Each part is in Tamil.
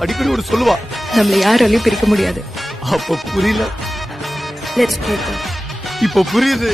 அடிக்கடி ஒரு சொல்லுவா. நம்மள யாராலையும் பிரிக்க முடியாது. அப்ப புரியல. லெட்ஸ் பிரேக் இப்ப புரியுது.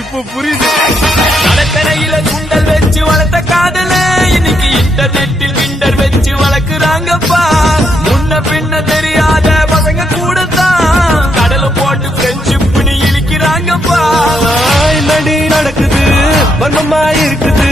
இப்ப புரியுது. கடற்கரையில குண்டல் வச்சு வளர்த்த காதல இன்னைக்கு இன்டர்நெட்டில் விண்டர் வச்சு வளர்க்குறாங்கப்பா. முன்ன பின்ன தெரியாத பசங்க கூட தான் கடலை போட்டு ஃப்ரெண்ட்ஷிப்னு இழிக்கிறாங்கப்பா. நடி நடக்குது? வண்ணமா இருக்குது.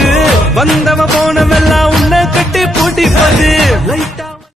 வந்தவ போனவெல்லாம் உன்னை கட்டி பூட்டி போது லைட்டா